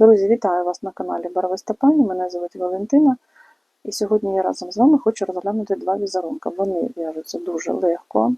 Друзі, вітаю вас на каналі Барвиста Пані. Мене звуть Валентина. І сьогодні я разом з вами хочу розглянути два візерунки. Вони в'яжуться дуже легко,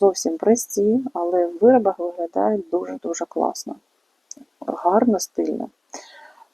зовсім прості, але в виробах виглядають дуже-дуже класно, гарно, стильно.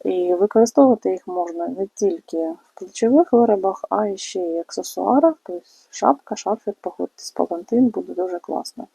І використовувати їх можна не тільки в плечових виробах, а і ще й аксесуарах, тобто шапка, шарфик, погодьтесь, палантин буде дуже класно.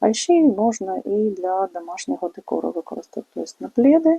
А ще й можна і для домашнього декору використати, тобто на пледи,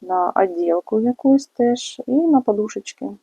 на оділку якусь теж і на подушечки. Е,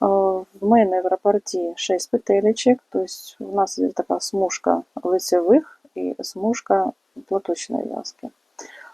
В мене в рапорті 6 петелечок, тобто у нас є така смужка лицевих і смужка платочної в'язки.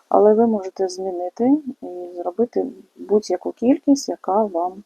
Але ви можете змінити і зробити будь-яку кількість, яка вам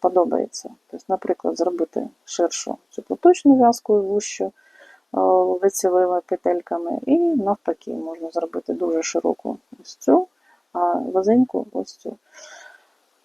подобається. Тобто, наприклад, зробити ширшу цю платочну в'язку і вущу е, лицевими петельками, і навпаки, можна зробити дуже широку ось цю, а вузеньку ось цю.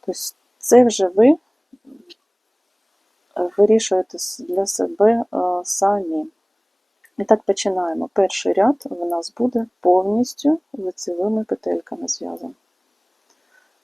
Тобто це вже ви вирішуєте для себе самі. І так починаємо. Перший ряд у нас буде повністю лицевими петельками зв'язаний.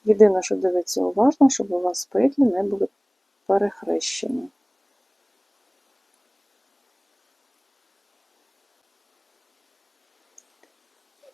Єдине, що дивіться уважно, щоб у вас петлі не були перехрещені.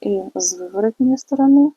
І з виворотньої сторони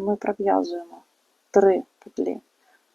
ми пров'язуємо три петлі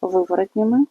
виворотніми,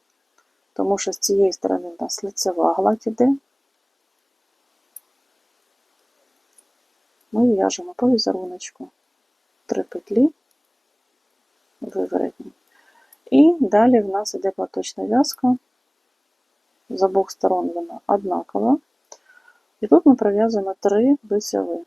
тому що з цієї сторони в нас лицева гладь іде. Ми в'яжемо по візеруночку три петлі виворотні. І далі в нас іде платочна в'язка. З обох сторон вона однакова. І тут ми пров'язуємо три лицеві.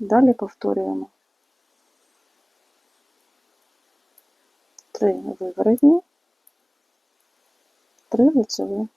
далі повторюємо. Три виворотні, три лицеві.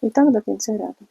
І так до кінця ряду.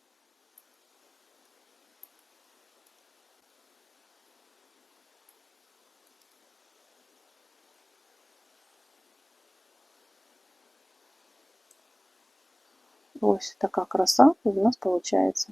Ось така краса у нас виходить.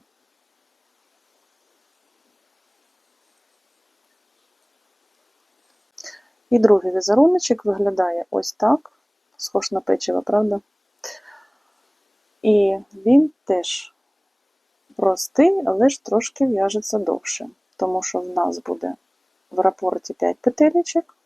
І другий візеруночок виглядає ось так. Схож на печиво, правда? І він теж простий, але ж трошки в'яжеться довше, тому що в нас буде в рапорті 5 петелечок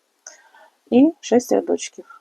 і 6 рядочків.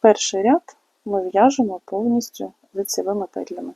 Перший ряд ми в'яжемо повністю лицевими петлями.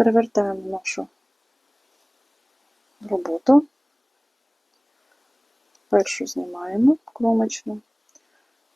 Перевертаємо нашу роботу. Першу знімаємо кромочну.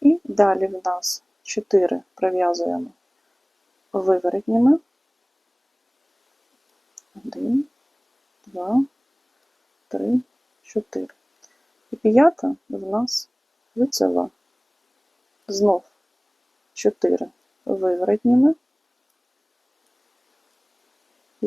І далі в нас 4 пров'язуємо виворотніми. 1, 2, 3, 4. І п'ята в нас лицева. Знов 4 виворотніми.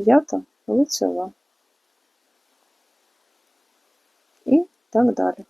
П'ята лицева. І так далі.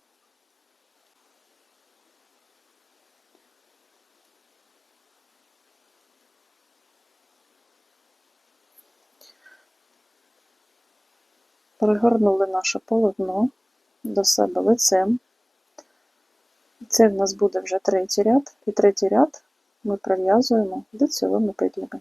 Пригорнули наше полотно до себе лицем. Це в нас буде вже третій ряд, і третій ряд ми пров'язуємо лицевими петлями.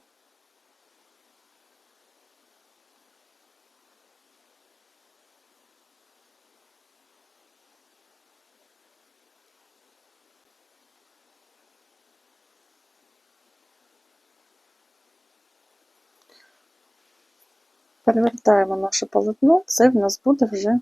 Перевертаємо наше полотно, це в нас буде вже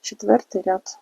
четвертий ряд.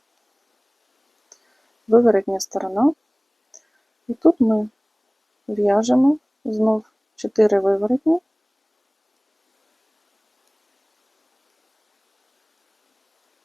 Виворотня сторона. І тут ми в'яжемо знов 4 виворотні.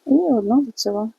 І одна лицева.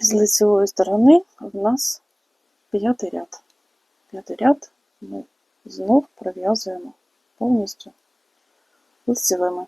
З лицевої сторони в нас п'ятий ряд. П'ятий ряд ми знов пров'язуємо повністю лицевими.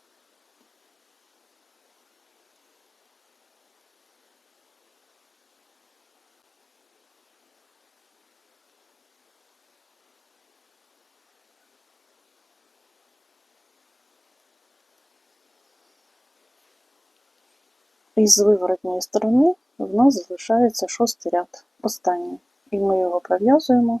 І з виворотньої сторони в нас залишається шостий ряд, останній. І ми його пров'язуємо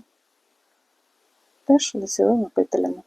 теж лицевими петлями.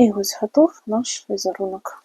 І ось готов наш візерунок.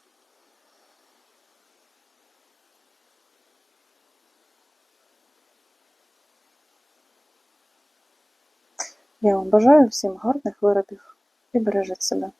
Я вам бажаю всім гарних виробів і бережіть себе.